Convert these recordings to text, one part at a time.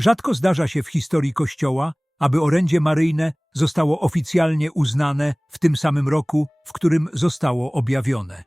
Rzadko zdarza się w historii Kościoła, aby orędzie maryjne zostało oficjalnie uznane w tym samym roku, w którym zostało objawione.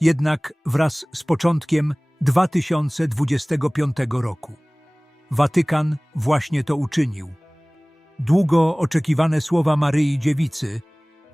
Jednak wraz z początkiem 2025 roku Watykan właśnie to uczynił. Długo oczekiwane słowa Maryi Dziewicy,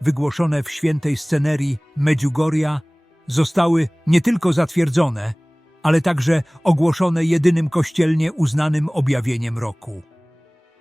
wygłoszone w świętej scenerii Medjugorja, zostały nie tylko zatwierdzone, ale także ogłoszone jedynym kościelnie uznanym objawieniem roku.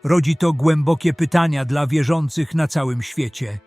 Rodzi to głębokie pytania dla wierzących na całym świecie.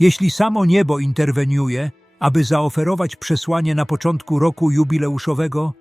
Jeśli samo niebo interweniuje, aby zaoferować przesłanie na początku roku jubileuszowego,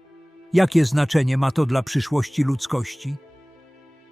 jakie znaczenie ma to dla przyszłości ludzkości?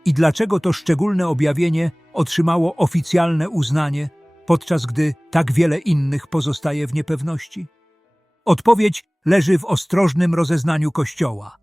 I dlaczego to szczególne objawienie otrzymało oficjalne uznanie, podczas gdy tak wiele innych pozostaje w niepewności? Odpowiedź leży w ostrożnym rozeznaniu Kościoła.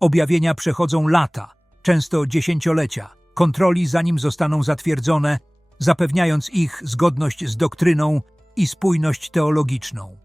Objawienia przechodzą lata, często dziesięciolecia, kontroli zanim zostaną zatwierdzone, zapewniając ich zgodność z doktryną i spójność teologiczną.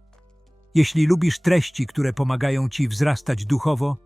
Jeśli lubisz treści, które pomagają Ci wzrastać duchowo,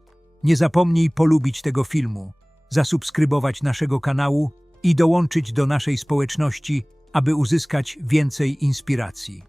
nie zapomnij polubić tego filmu, zasubskrybować naszego kanału i dołączyć do naszej społeczności, aby uzyskać więcej inspiracji.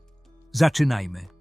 Zaczynajmy.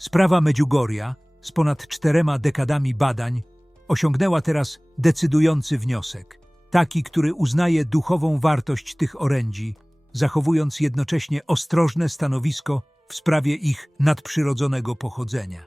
Sprawa Medjugorja z ponad czterema dekadami badań osiągnęła teraz decydujący wniosek, taki, który uznaje duchową wartość tych orędzi, zachowując jednocześnie ostrożne stanowisko w sprawie ich nadprzyrodzonego pochodzenia.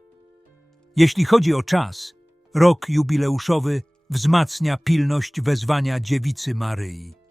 Jeśli chodzi o czas, rok jubileuszowy wzmacnia pilność wezwania dziewicy Maryi.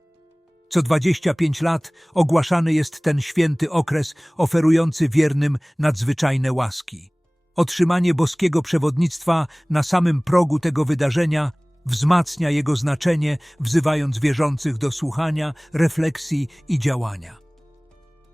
Co 25 lat ogłaszany jest ten święty okres oferujący wiernym nadzwyczajne łaski. Otrzymanie boskiego przewodnictwa na samym progu tego wydarzenia wzmacnia jego znaczenie, wzywając wierzących do słuchania, refleksji i działania.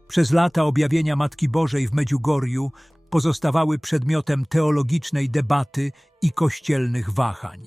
Przez lata objawienia Matki Bożej w Medjugorju pozostawały przedmiotem teologicznej debaty i kościelnych wahań.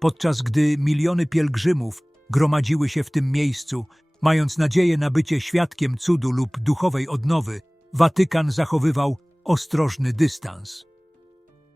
Podczas gdy miliony pielgrzymów gromadziły się w tym miejscu, mając nadzieję na bycie świadkiem cudu lub duchowej odnowy, Watykan zachowywał ostrożny dystans.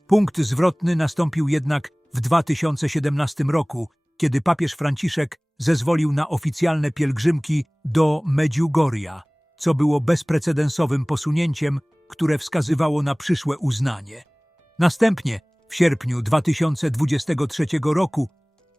Punkt zwrotny nastąpił jednak w 2017 roku, kiedy papież Franciszek zezwolił na oficjalne pielgrzymki do Medjugorja, co było bezprecedensowym posunięciem, które wskazywało na przyszłe uznanie. Następnie, w sierpniu 2023 roku,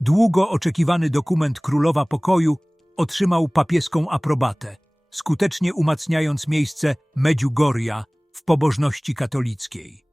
długo oczekiwany dokument Królowa Pokoju otrzymał papieską aprobatę, skutecznie umacniając miejsce Medjugorja w pobożności katolickiej.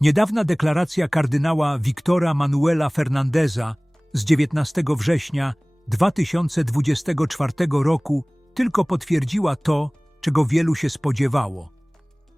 Niedawna deklaracja kardynała Wiktora Manuela Fernandeza z 19 września 2024 roku tylko potwierdziła to, czego wielu się spodziewało.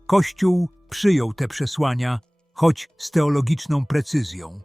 Kościół przyjął te przesłania, choć z teologiczną precyzją.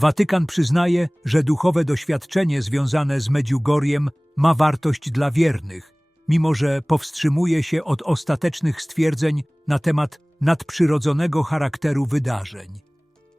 Watykan przyznaje, że duchowe doświadczenie związane z Medjugorjem ma wartość dla wiernych, mimo że powstrzymuje się od ostatecznych stwierdzeń na temat nadprzyrodzonego charakteru wydarzeń.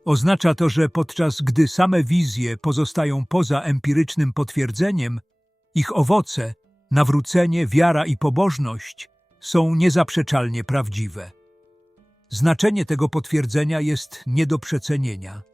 Oznacza to, że podczas gdy same wizje pozostają poza empirycznym potwierdzeniem, ich owoce, nawrócenie, wiara i pobożność są niezaprzeczalnie prawdziwe. Znaczenie tego potwierdzenia jest nie do przecenienia.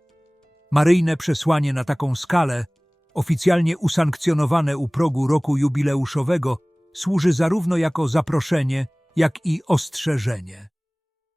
Maryjne przesłanie na taką skalę, oficjalnie usankcjonowane u progu roku jubileuszowego, służy zarówno jako zaproszenie, jak i ostrzeżenie.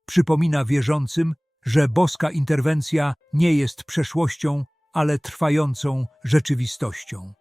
Przypomina wierzącym, że boska interwencja nie jest przeszłością, ale trwającą rzeczywistością.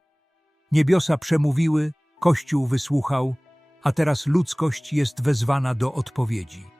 Niebiosa przemówiły, Kościół wysłuchał, a teraz ludzkość jest wezwana do odpowiedzi.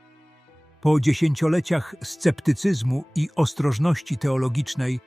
Po dziesięcioleciach sceptycyzmu i ostrożności teologicznej,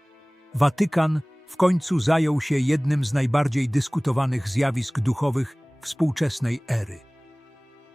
Watykan w końcu zajął się jednym z najbardziej dyskutowanych zjawisk duchowych współczesnej ery.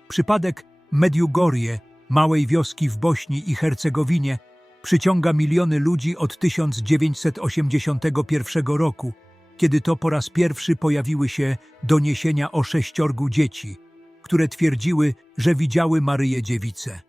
Przypadek Medjugorje, małej wioski w Bośni i Hercegowinie, przyciąga miliony ludzi od 1981 roku, kiedy to po raz pierwszy pojawiły się doniesienia o sześciorgu dzieci, które twierdziły, że widziały Maryję Dziewicę.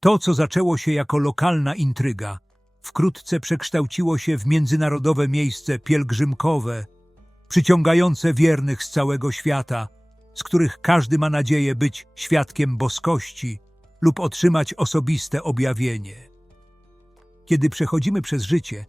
To, co zaczęło się jako lokalna intryga, wkrótce przekształciło się w międzynarodowe miejsce pielgrzymkowe, przyciągające wiernych z całego świata, z których każdy ma nadzieję być świadkiem boskości lub otrzymać osobiste objawienie. Kiedy przechodzimy przez życie,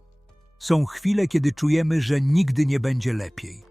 Są chwile, kiedy czujemy, że nigdy nie będzie lepiej.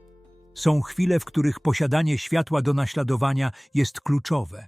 Są chwile, w których posiadanie światła do naśladowania jest kluczowe.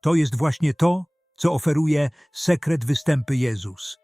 To jest właśnie to, co oferuje sekret występy Jezus.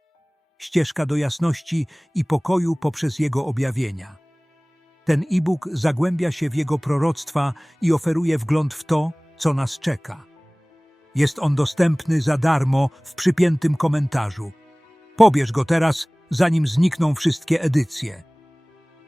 Ścieżka do jasności i pokoju poprzez Jego objawienia. Ten e-book zagłębia się w Jego proroctwa i oferuje wgląd w to, co nas czeka. Jest on dostępny za darmo w przypiętym komentarzu. Pobierz go teraz, zanim znikną wszystkie edycje.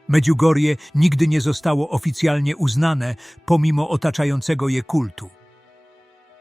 Medjugorje nigdy nie zostało oficjalnie uznane pomimo otaczającego je kultu.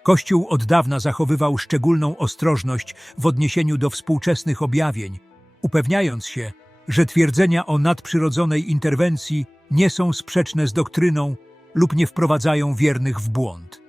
Kościół od dawna zachowywał szczególną ostrożność w odniesieniu do współczesnych objawień, upewniając się, że twierdzenia o nadprzyrodzonej interwencji nie są sprzeczne z doktryną lub nie wprowadzają wiernych w błąd.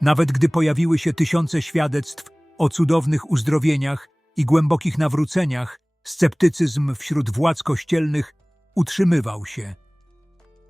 Nawet gdy pojawiły się tysiące świadectw o cudownych uzdrowieniach i głębokich nawróceniach, sceptycyzm wśród władz kościelnych utrzymywał się.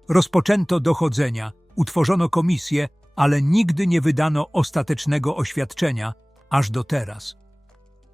Rozpoczęto dochodzenia, utworzono komisje, ale nigdy nie wydano ostatecznego oświadczenia, aż do teraz.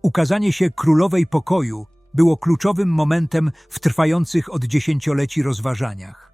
Ukazanie się królowej pokoju było kluczowym momentem w trwających od dziesięcioleci rozważaniach.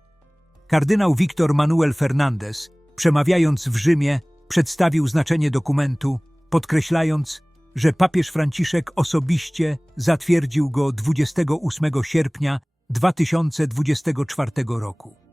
Kardynał Victor Manuel Fernandez, przemawiając w Rzymie, przedstawił znaczenie dokumentu, podkreślając, że papież Franciszek osobiście zatwierdził go 28 sierpnia 2024 roku.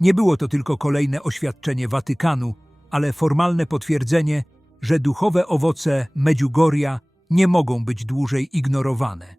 Nie było to tylko kolejne oświadczenie Watykanu, ale formalne potwierdzenie, że duchowe owoce Medjugorja nie mogą być dłużej ignorowane.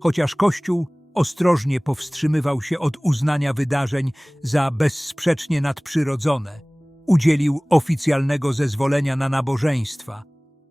Chociaż Kościół ostrożnie powstrzymywał się od uznania wydarzeń za bezsprzecznie nadprzyrodzone, udzielił oficjalnego zezwolenia na nabożeństwa,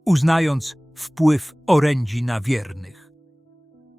uznając wpływ orędzi na wiernych.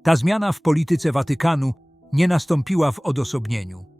Ta zmiana w polityce Watykanu nie nastąpiła w odosobnieniu.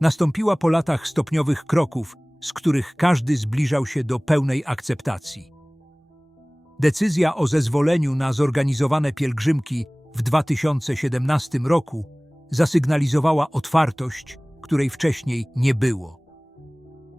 Nastąpiła po latach stopniowych kroków, z których każdy zbliżał się do pełnej akceptacji. Decyzja o zezwoleniu na zorganizowane pielgrzymki w 2017 roku zasygnalizowała otwartość, której wcześniej nie było.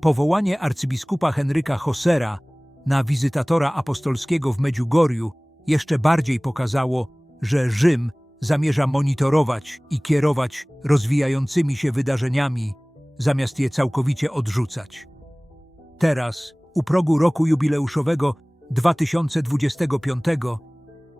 Powołanie arcybiskupa Henryka Hosera na wizytatora apostolskiego w Medjugorju jeszcze bardziej pokazało, że Rzym zamierza monitorować i kierować rozwijającymi się wydarzeniami, zamiast je całkowicie odrzucać. Teraz, u progu roku jubileuszowego 2025,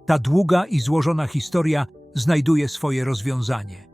ta długa i złożona historia znajduje swoje rozwiązanie.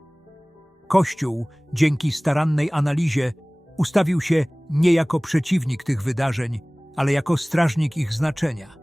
Kościół, dzięki starannej analizie, ustawił się nie jako przeciwnik tych wydarzeń, ale jako strażnik ich znaczenia.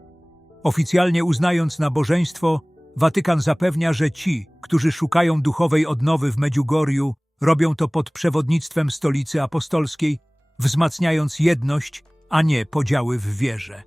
Oficjalnie uznając nabożeństwo, Watykan zapewnia, że ci, którzy szukają duchowej odnowy w Medjugorju, robią to pod przewodnictwem Stolicy Apostolskiej, wzmacniając jedność, a nie podziały w wierze.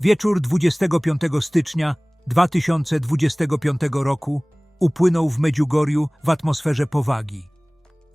Wieczór 25 stycznia 2025 roku upłynął w Medjugorju w atmosferze powagi.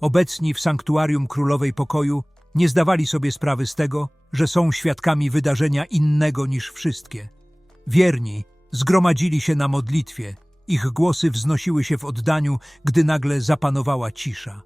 Obecni w sanktuarium Królowej Pokoju nie zdawali sobie sprawy z tego, że są świadkami wydarzenia innego niż wszystkie. Wierni zgromadzili się na modlitwie, ich głosy wznosiły się w oddaniu, gdy nagle zapanowała cisza.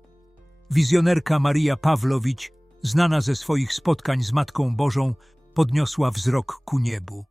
Wizjonerka Maria Pawlowicz, znana ze swoich spotkań z Matką Bożą, podniosła wzrok ku niebu.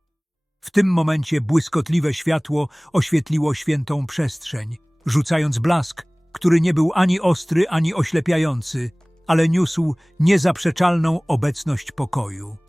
W tym momencie błyskotliwe światło oświetliło świętą przestrzeń, rzucając blask, który nie był ani ostry, ani oślepiający, ale niósł niezaprzeczalną obecność pokoju.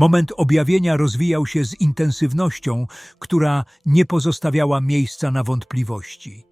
Moment objawienia rozwijał się z intensywnością, która nie pozostawiała miejsca na wątpliwości.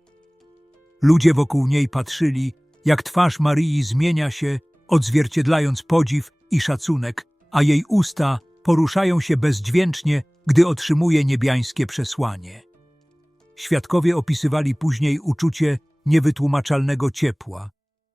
Ludzie wokół niej patrzyli, jak twarz Marii zmienia się, odzwierciedlając podziw i szacunek, a jej usta poruszają się bezdźwięcznie, gdy otrzymuje niebiańskie przesłanie. Świadkowie opisywali później uczucie niewytłumaczalnego ciepła,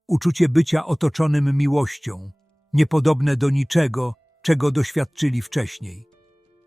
uczucie bycia otoczonym miłością, niepodobne do niczego, czego doświadczyli wcześniej.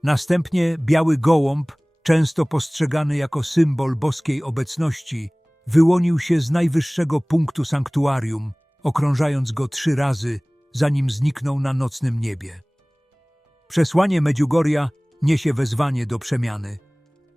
Następnie biały gołąb, często postrzegany jako symbol boskiej obecności, wyłonił się z najwyższego punktu sanktuarium, okrążając go trzy razy, zanim zniknął na nocnym niebie. Przesłanie Medjugorja niesie wezwanie do przemiany.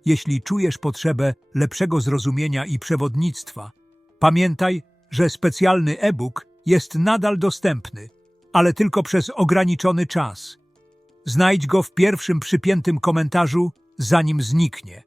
Jeśli czujesz potrzebę lepszego zrozumienia i przewodnictwa, pamiętaj, że specjalny e-book jest nadal dostępny, ale tylko przez ograniczony czas. Znajdź go w pierwszym przypiętym komentarzu, zanim zniknie.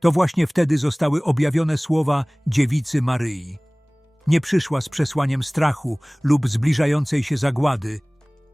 To właśnie wtedy zostały objawione słowa dziewicy Maryi. Nie przyszła z przesłaniem strachu lub zbliżającej się zagłady,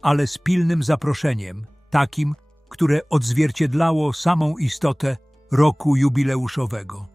ale z pilnym zaproszeniem, takim, które odzwierciedlało samą istotę roku jubileuszowego.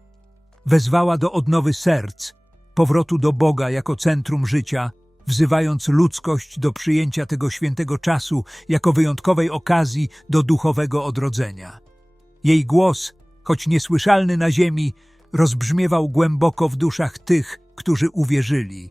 Wezwała do odnowy serc, powrotu do Boga jako centrum życia, wzywając ludzkość do przyjęcia tego świętego czasu jako wyjątkowej okazji do duchowego odrodzenia. Jej głos, choć niesłyszalny na ziemi, rozbrzmiewał głęboko w duszach tych, którzy uwierzyli.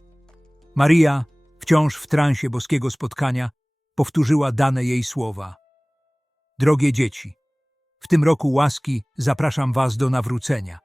Maria, wciąż w transie boskiego spotkania, powtórzyła dane jej słowa. Drogie dzieci, w tym roku łaski zapraszam was do nawrócenia.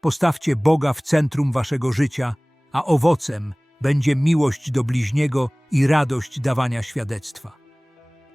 Postawcie Boga w centrum waszego życia, a owocem będzie miłość do bliźniego i radość dawania świadectwa.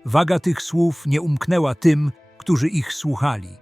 Waga tych słów nie umknęła tym, którzy ich słuchali.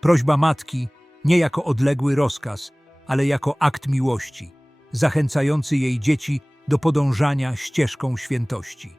Prośba matki nie jako odległy rozkaz, ale jako akt miłości, zachęcający jej dzieci do podążania ścieżką świętości.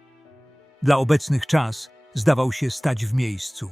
Dla obecnych czas zdawał się stać w miejscu.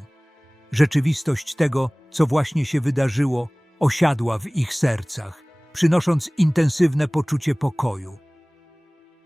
Rzeczywistość tego, co właśnie się wydarzyło, osiadła w ich sercach, przynosząc intensywne poczucie pokoju.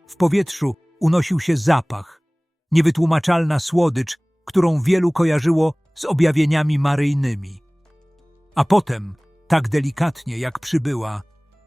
W powietrzu unosił się zapach, niewytłumaczalna słodycz, którą wielu kojarzyło z objawieniami maryjnymi. A potem, tak delikatnie jak przybyła,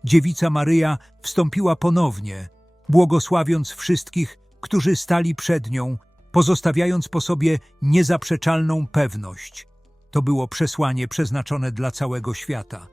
dziewica Maryja wstąpiła ponownie, błogosławiąc wszystkich, którzy stali przed nią, pozostawiając po sobie niezaprzeczalną pewność. To było przesłanie przeznaczone dla całego świata.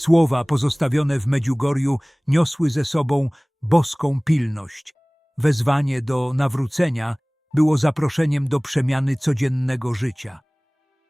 Słowa pozostawione w Medjugorju niosły ze sobą boską pilność. Wezwanie do nawrócenia było zaproszeniem do przemiany codziennego życia.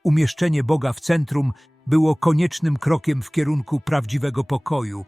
Umieszczenie Boga w centrum było koniecznym krokiem w kierunku prawdziwego pokoju.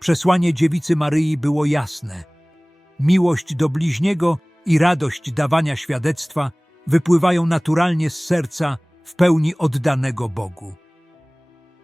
Przesłanie dziewicy Maryi było jasne. Miłość do bliźniego i radość dawania świadectwa wypływają naturalnie z serca w pełni oddanego Bogu.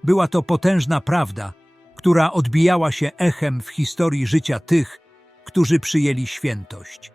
Była to potężna prawda, która odbijała się echem w historii życia tych, którzy przyjęli świętość.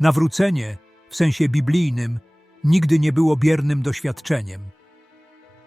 Nawrócenie, w sensie biblijnym, nigdy nie było biernym doświadczeniem.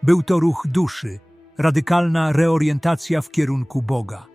Był to ruch duszy, radykalna reorientacja w kierunku Boga.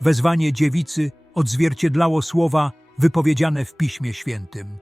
Wezwanie dziewicy odzwierciedlało słowa wypowiedziane w Piśmie Świętym.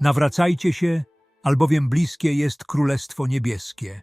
Nawracajcie się, albowiem bliskie jest Królestwo Niebieskie.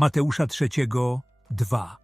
Mateusza III, 2.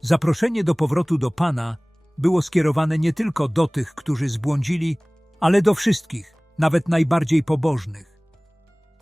Zaproszenie do powrotu do Pana było skierowane nie tylko do tych, którzy zbłądzili, ale do wszystkich, nawet najbardziej pobożnych.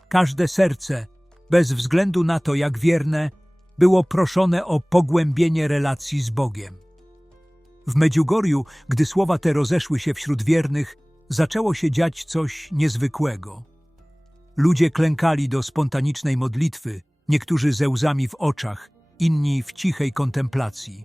Każde serce, bez względu na to, jak wierne, było proszone o pogłębienie relacji z Bogiem. W Medjugorju, gdy słowa te rozeszły się wśród wiernych, zaczęło się dziać coś niezwykłego. Ludzie klękali do spontanicznej modlitwy, niektórzy ze łzami w oczach, inni w cichej kontemplacji.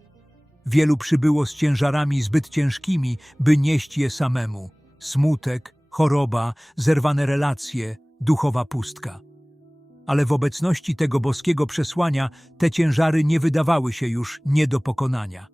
Wielu przybyło z ciężarami zbyt ciężkimi, by nieść je samemu. Smutek, choroba, zerwane relacje, duchowa pustka. Ale w obecności tego boskiego przesłania te ciężary nie wydawały się już nie do pokonania.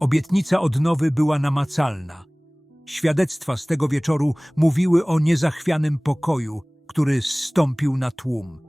Obietnica odnowy była namacalna. Świadectwa z tego wieczoru mówiły o niezachwianym pokoju, który zstąpił na tłum.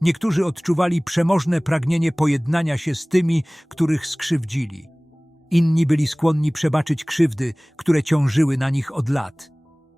Niektórzy odczuwali przemożne pragnienie pojednania się z tymi, których skrzywdzili. Inni byli skłonni przebaczyć krzywdy, które ciążyły na nich od lat.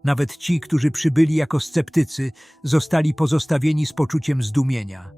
Nawet ci, którzy przybyli jako sceptycy, zostali pozostawieni z poczuciem zdumienia.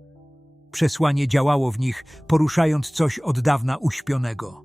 Przesłanie działało w nich, poruszając coś od dawna uśpionego.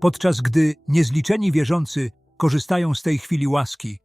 Podczas gdy niezliczeni wierzący korzystają z tej chwili łaski,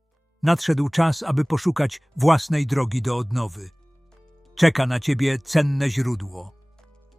nadszedł czas, aby poszukać własnej drogi do odnowy. Czeka na ciebie cenne źródło.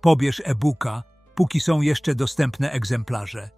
Pobierz e-booka, póki są jeszcze dostępne egzemplarze.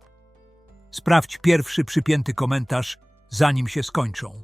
Sprawdź pierwszy przypięty komentarz, zanim się skończą.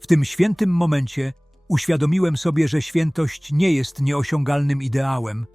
W tym świętym momencie uświadomiłem sobie, że świętość nie jest nieosiągalnym ideałem,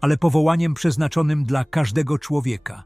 ale powołaniem przeznaczonym dla każdego człowieka.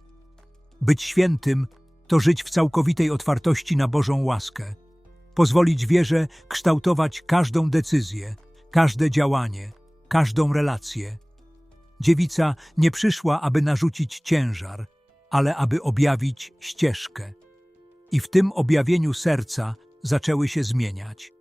Być świętym to żyć w całkowitej otwartości na Bożą łaskę, pozwolić wierze kształtować każdą decyzję, każde działanie, każdą relację. Dziewica nie przyszła, aby narzucić ciężar, ale aby objawić ścieżkę. I w tym objawieniu serca zaczęły się zmieniać.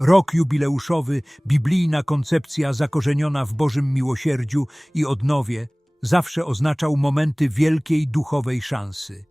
Rok jubileuszowy, biblijna koncepcja zakorzeniona w Bożym miłosierdziu i odnowie, zawsze oznaczał momenty wielkiej duchowej szansy.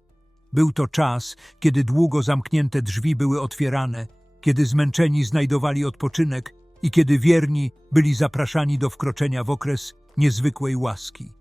Był to czas, kiedy długo zamknięte drzwi były otwierane, kiedy zmęczeni znajdowali odpoczynek i kiedy wierni byli zapraszani do wkroczenia w okres niezwykłej łaski.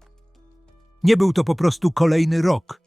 Nie był to po prostu kolejny rok.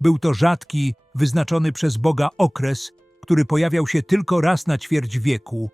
Był to rzadki, wyznaczony przez Boga okres, który pojawiał się tylko raz na ćwierć wieku,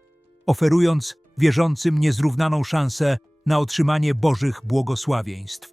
oferując wierzącym niezrównaną szansę na otrzymanie Bożych błogosławieństw.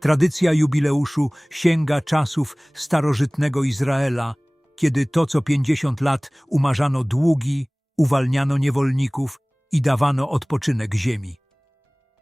Tradycja jubileuszu sięga czasów starożytnego Izraela, kiedy to co 50 lat umarzano długi, uwalniano niewolników i dawano odpoczynek ziemi.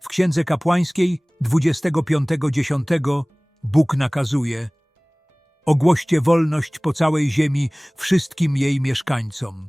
W Księdze Kapłańskiej 25.10 Bóg nakazuje Ogłoście wolność po całej ziemi wszystkim jej mieszkańcom.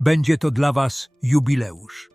Będzie to dla was jubileusz.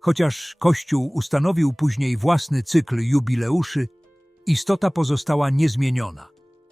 Chociaż Kościół ustanowił później własny cykl jubileuszy, istota pozostała niezmieniona.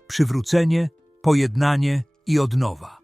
Przywrócenie, pojednanie i odnowa.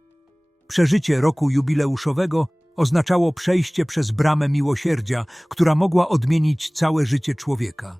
Przeżycie roku jubileuszowego oznaczało przejście przez bramę miłosierdzia, która mogła odmienić całe życie człowieka.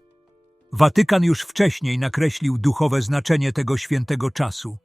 Watykan już wcześniej nakreślił duchowe znaczenie tego świętego czasu.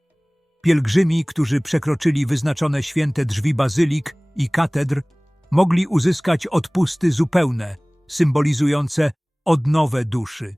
Pielgrzymi, którzy przekroczyli wyznaczone święte drzwi bazylik i katedr, mogli uzyskać odpusty zupełne, symbolizujące odnowę duszy.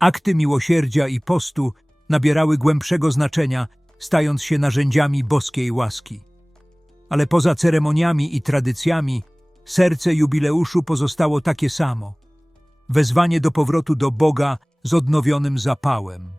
Akty miłosierdzia i postu nabierały głębszego znaczenia, stając się narzędziami boskiej łaski. Ale poza ceremoniami i tradycjami, serce jubileuszu pozostało takie samo. Wezwanie do powrotu do Boga z odnowionym zapałem.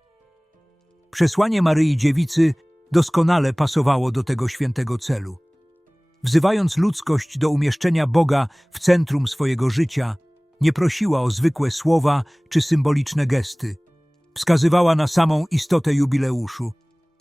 Przesłanie Maryi Dziewicy doskonale pasowało do tego świętego celu. Wzywając ludzkość do umieszczenia Boga w centrum swojego życia, nie prosiła o zwykłe słowa czy symboliczne gesty. Wskazywała na samą istotę jubileuszu,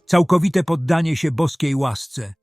całkowite poddanie się boskiej łasce.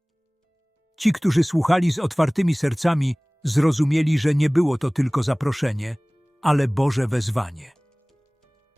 Ci, którzy słuchali z otwartymi sercami, zrozumieli, że nie było to tylko zaproszenie, ale Boże wezwanie.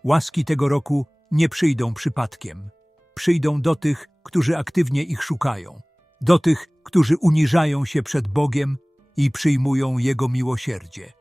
Łaski tego roku nie przyjdą przypadkiem. Przyjdą do tych, którzy aktywnie ich szukają, do tych, którzy uniżają się przed Bogiem i przyjmują Jego miłosierdzie.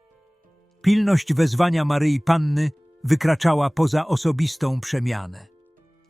Pilność wezwania Maryi Panny wykraczała poza osobistą przemianę.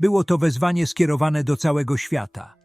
Było to wezwanie skierowane do całego świata.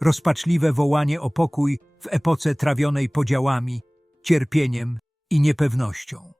Rozpaczliwe wołanie o pokój w epoce trawionej podziałami, cierpieniem i niepewnością.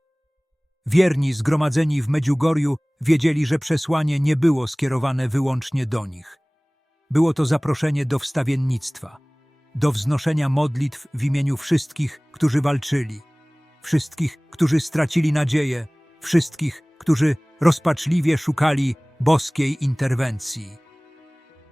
Wierni zgromadzeni w Medjugorju wiedzieli, że przesłanie nie było skierowane wyłącznie do nich. Było to zaproszenie do wstawiennictwa, do wznoszenia modlitw w imieniu wszystkich, którzy walczyli, wszystkich, którzy stracili nadzieję, wszystkich, którzy rozpaczliwie szukali boskiej interwencji.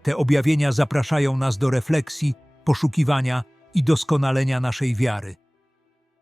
Te objawienia zapraszają nas do refleksji, poszukiwania i doskonalenia naszej wiary.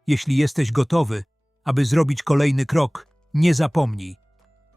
Jeśli jesteś gotowy, aby zrobić kolejny krok, nie zapomnij.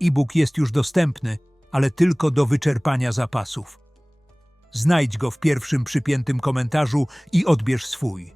E-book jest już dostępny, ale tylko do wyczerpania zapasów. Znajdź go w pierwszym przypiętym komentarzu i odbierz swój.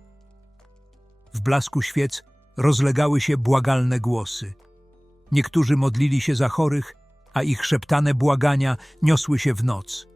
W blasku świec rozlegały się błagalne głosy. Niektórzy modlili się za chorych, a ich szeptane błagania niosły się w noc.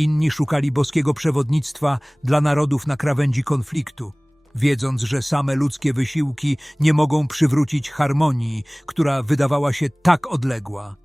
Inni szukali boskiego przewodnictwa dla narodów na krawędzi konfliktu, wiedząc, że same ludzkie wysiłki nie mogą przywrócić harmonii, która wydawała się tak odległa.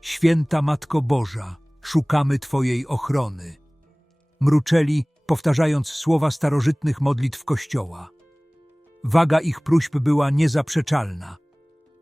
Święta Matko Boża, szukamy Twojej ochrony. Mruczeli, powtarzając słowa starożytnych modlitw Kościoła. Waga ich próśb była niezaprzeczalna.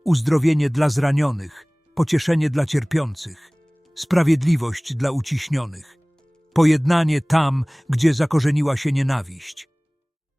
Uzdrowienie dla zranionych, pocieszenie dla cierpiących, sprawiedliwość dla uciśnionych, pojednanie tam, gdzie zakorzeniła się nienawiść.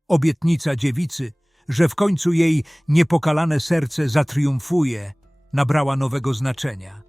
Obietnica dziewicy, że w końcu jej niepokalane serce zatriumfuje, nabrała nowego znaczenia.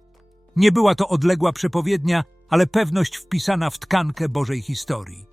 Nie była to odległa przepowiednia, ale pewność wpisana w tkankę Bożej historii.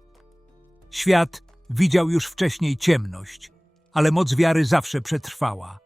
Świat widział już wcześniej ciemność, ale moc wiary zawsze przetrwała.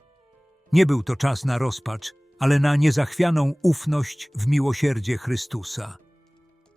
Nie był to czas na rozpacz, ale na niezachwianą ufność w miłosierdzie Chrystusa.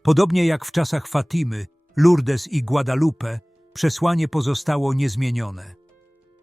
Podobnie jak w czasach Fatimy, Lourdes i Guadalupe, przesłanie pozostało niezmienione.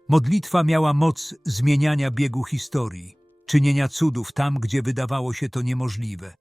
Modlitwa miała moc zmieniania biegu historii, czynienia cudów tam, gdzie wydawało się to niemożliwe.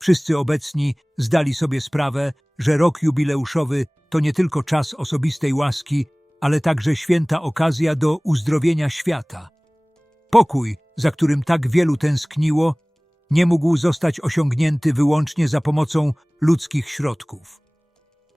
Wszyscy obecni zdali sobie sprawę, że rok jubileuszowy to nie tylko czas osobistej łaski, ale także święta okazja do uzdrowienia świata. Pokój, za którym tak wielu tęskniło, nie mógł zostać osiągnięty wyłącznie za pomocą ludzkich środków.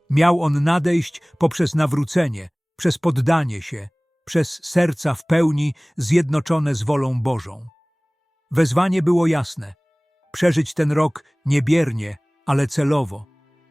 Miał on nadejść poprzez nawrócenie, przez poddanie się, przez serca w pełni zjednoczone z wolą Bożą. Wezwanie było jasne. Przeżyć ten rok nie biernie, ale celowo.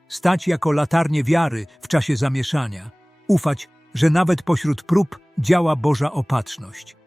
Stać jako latarnie wiary w czasie zamieszania. Ufać, że nawet pośród prób działa Boża opatrzność.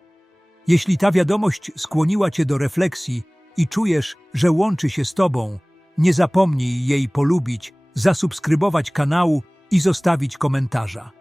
Jeśli ta wiadomość skłoniła Cię do refleksji i czujesz, że łączy się z Tobą, nie zapomnij jej polubić, zasubskrybować kanału i zostawić komentarza.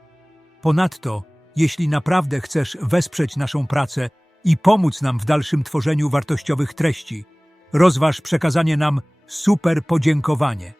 Ponadto, jeśli naprawdę chcesz wesprzeć naszą pracę i pomóc nam w dalszym tworzeniu wartościowych treści, rozważ przekazanie nam super podziękowanie.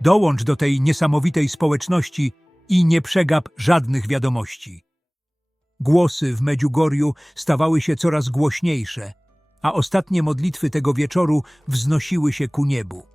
Dołącz do tej niesamowitej społeczności i nie przegap żadnych wiadomości. Głosy w Medjugorju stawały się coraz głośniejsze, a ostatnie modlitwy tego wieczoru wznosiły się ku niebu.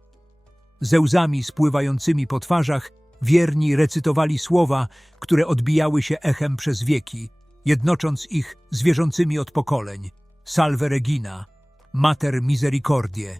Ze łzami spływającymi po twarzach wierni recytowali słowa, które odbijały się echem przez wieki, jednocząc ich z wierzącymi od pokoleń. Salve Regina, Mater Misericordie.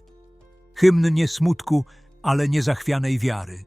Hymn nie smutku, ale niezachwianej wiary.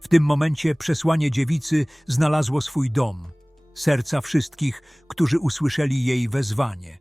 W tym momencie przesłanie dziewicy znalazło swój dom, serca wszystkich, którzy usłyszeli jej wezwanie.